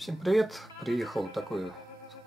Всем привет! Приехал такой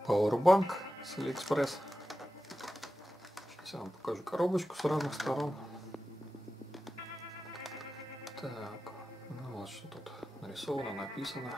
Powerbank с Алиэкспресс. Сейчас я вам покажу коробочку с разных сторон. Так, ну вот что тут нарисовано, написано.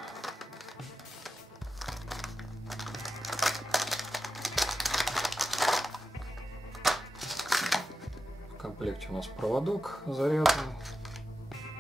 В комплекте у нас проводок зарядный,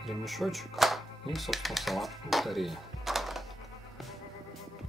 ремешочек и, собственно, сама батарея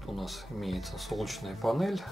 у нас имеется солнечная панель.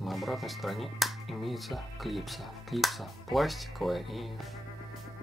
На обратной стороне имеется клипса. Клипса пластиковая и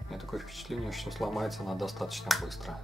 у меня такое впечатление, что сломается она достаточно быстро.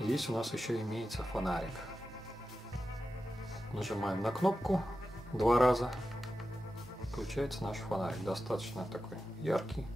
Здесь у нас еще имеется фонарик. Нажимаем на кнопку два раза. Включается наш фонарик. Достаточно такой яркий.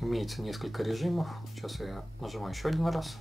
Имеется несколько режимов. Сейчас я нажимаю еще один раз.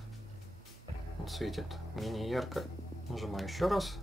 Он светит менее ярко Нажимаю еще раз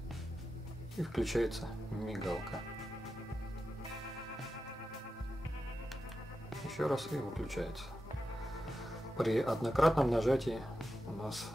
и включается мигалка. Еще раз и выключается. При однократном нажатии у нас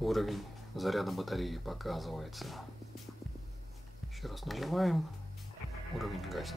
уровень заряда батареи показывается. Еще раз нажимаем, уровень гасит.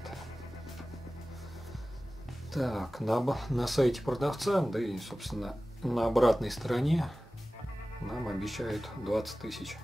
Так, на, на сайте продавца, да и собственно на обратной стороне нам обещают 20 тысяч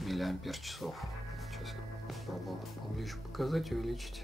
миллиампер часов. Сейчас я попробую поближе показать, увеличить.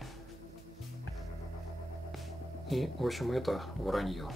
И, в общем, это вранье.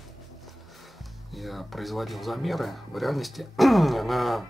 Я производил замеры. В реальности она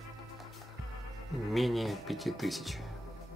менее 5000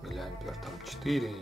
миллиампер. Там 4,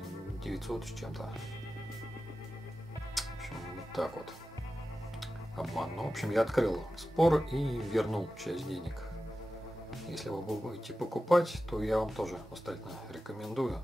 900 с чем-то. В общем, вот так вот. Обман. Ну, в общем, я открыл спор и вернул часть денег если вы будете покупать, то я вам тоже настоятельно рекомендую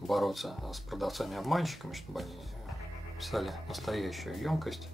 бороться с продавцами-обманщиками, чтобы они писали настоящую емкость.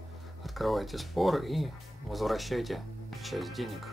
Открывайте спор и возвращайте часть денег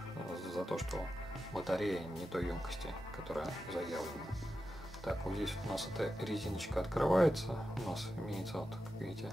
за то, что батарея не той емкости, которая заявлена. Так, вот здесь у нас эта резиночка открывается. У нас имеется, вот, как видите,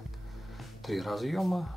три разъема.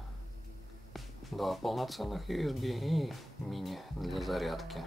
Два полноценных USB и мини для зарядки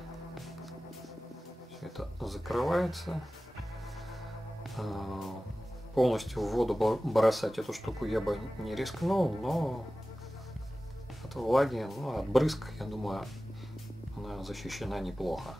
это закрывается. А, полностью в воду бросать эту штуку я бы не рискнул, но от влаги, ну, от брызг, я думаю, она защищена неплохо.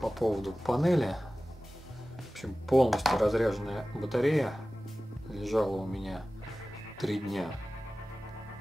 По поводу панели, в общем, полностью разряженная батарея лежала у меня три дня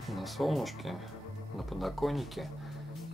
на солнышке, на подоконнике.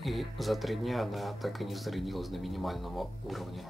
И за три дня она так и не зарядилась до минимального уровня.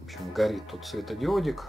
В общем, горит тут светодиодик,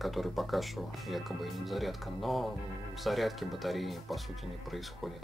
который пока что якобы идет зарядка, но зарядки батареи по сути не происходит.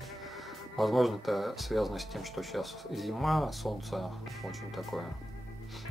Возможно, это связано с тем, что сейчас зима, солнце очень такое,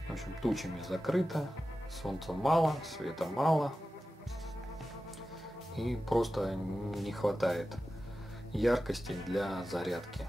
в общем, тучами закрыто, солнца мало, света мало, и просто не хватает яркости для зарядки.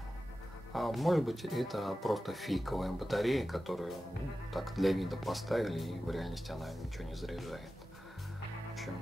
А может быть это просто фейковая батарея, которую ну, так для вида поставили и в реальности она ничего не заряжает. В общем,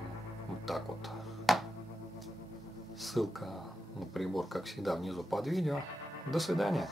вот так вот. Ссылка на прибор, как всегда, внизу под видео. До свидания.